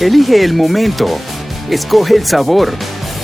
Elige el momento. Escoge el sabor.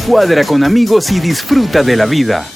Cuadra con amigos y disfruta de la vida.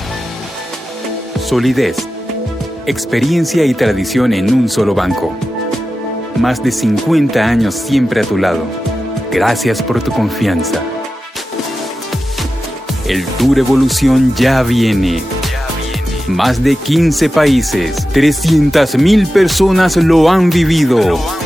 Solidez. Experiencia y tradición en un solo banco. Más de 50 años siempre a tu lado. Gracias por tu confianza. El Tour Evolución ya viene. Más de 15 países, 300.000 personas lo han vivido.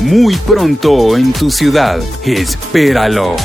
Muy pronto en tu ciudad. Espéralo.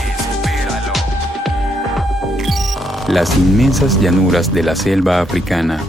Las inmensas llanuras de la selva africana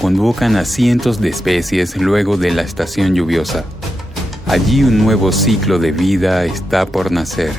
convocan a cientos de especies luego de la estación lluviosa. Allí un nuevo ciclo de vida está por nacer.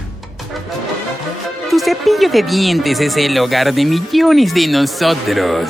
Tu cepillo de dientes es el hogar de millones de nosotros.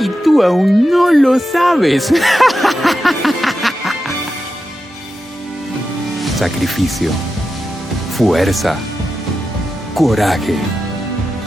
Y tú aún no lo sabes. Sacrificio, fuerza, coraje,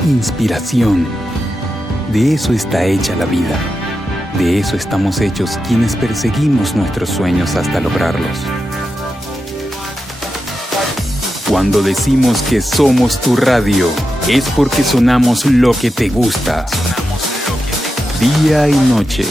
inspiración. De eso está hecha la vida. De eso estamos hechos quienes perseguimos nuestros sueños hasta lograrlos. Cuando decimos que somos tu radio, es porque sonamos lo que te gusta. Día y noche,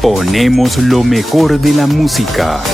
ponemos lo mejor de la música.